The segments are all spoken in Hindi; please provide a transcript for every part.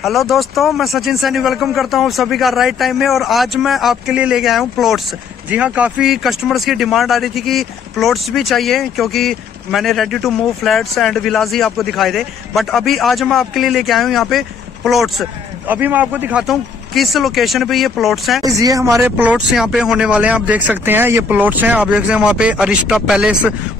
हेलो दोस्तों, मैं सचिन सैनी वेलकम करता हूँ सभी का राइट टाइम में और आज मैं आपके लिए लेके आया हूँ प्लॉट्स जी हाँ काफ़ी कस्टमर्स की डिमांड आ रही थी कि प्लॉट्स भी चाहिए क्योंकि मैंने ready to move flats and villas ही आपको दिखाई दे बट अभी आज मैं आपके लिए लेके आया हूँ यहाँ पे प्लॉट्स अभी मैं आपको दिखाता हूँ किस लोकेशन पे ये प्लॉट्स हैं? ये हमारे प्लॉट्स यहाँ पे होने वाले हैं, आप देख सकते हैं, ये प्लॉट्स हैं। आप देख सकते हैं, वहाँ पे अरिस्टा पैलेस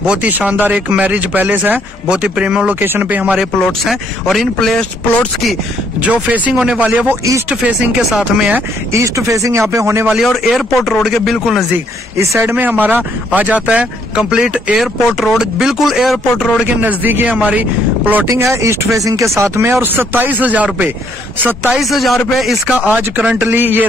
बहुत ही शानदार एक मैरिज पैलेस है, बहुत ही प्रीमियम लोकेशन पे हमारे प्लॉट्स हैं। और इन प्लॉट्स की जो फेसिंग होने वाली है, वो ईस्ट फेसिंग के साथ में है। ईस्ट फेसिंग यहाँ पे होने वाली है और एयरपोर्ट रोड के बिल्कुल नज़दीक। इस साइड में हमारा आ जाता है कंप्लीट एयरपोर्ट रोड बिल्कुल एयरपोर्ट रोड के नज़दीक ही हमारी प्लॉटिंग है ईस्ट फेसिंग के साथ में, और सत्ताईस हज़ार रूपए, सत्ताईस हज़ार रूपए इसका आज करंटली ये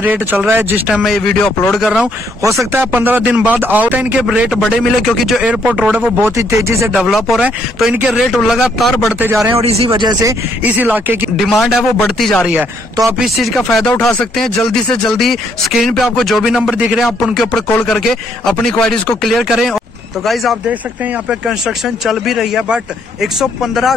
रेट चल रहा है, जिस टाइम मैं ये वीडियो अपलोड कर रहा हूँ। हो सकता है पंद्रह दिन बाद आउट इनके रेट बड़े मिले, क्योंकि जो एयरपोर्ट रोड है वो बहुत ही तेज़ी से डेवलप हो रहा है तो इनके रेट लगातार बढ़ते जा रहे हैं, और इसी वजह से इस इलाके की डिमांड है, वो बढ़ती जा रही है। तो आप इस चीज़ का फ़ायदा उठा सकते हैं, जल्दी से जल्दी स्क्रीन पे आपको जो भी नंबर दिख रहे हैं, आप उनके ऊपर कॉल करके अपनी क्वारीज को क्लियर करें तो गाइज़ आप देख सकते हैं यहाँ पे कंस्ट्रक्शन चल भी रही है बट 115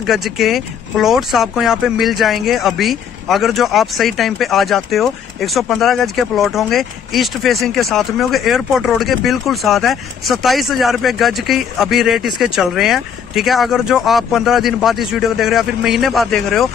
गज के प्लॉट्स आपको यहाँ पे मिल जाएँगे अभी। अगर जो आप सही टाइम पे आ जाते हो 115 गज के प्लॉट होंगे ईस्ट फेसिंग के साथ में होंगे एयरपोर्ट रोड के बिल्कुल साथ है। सत्ताईस हज़ार रूपए गज की अभी रेट इसके चल रहे हैं, ठीक है? अगर जो आप पंद्रह दिन बाद इस वीडियो को देख रहे हो फिर महीने बाद देख रहे हो,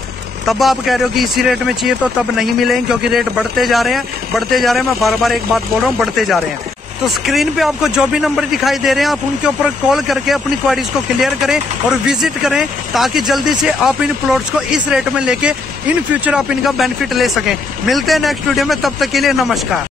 तब आप कह रहे हो कि इसी रेट में चाहिए तो तब नहीं मिलेंगे, क्योंकि रेट बढ़ते जा रहे हैं। बढ़ते जा रहे हैं, मैं बार बार एक बात बोल रहा हूँ, बढ़ते जा रहे हैं। तो स्क्रीन पे आपको जो भी नंबर दिखाई दे रहे हैं, आप उनके ऊपर कॉल करके अपनी क्वारीज को क्लियर करें और विज़िट करें ताकि जल्दी से आप इन प्लॉट्स को इस रेट में लेके इन फ्यूचर आप इनका बेनिफिट ले सकें। मिलते हैं नेक्स्ट वीडियो में, तब तक के लिए नमस्कार।